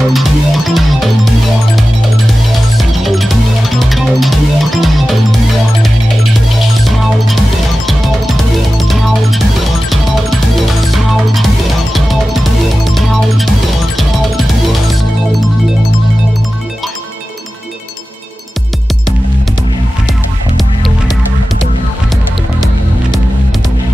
Yeah.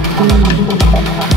I'm not.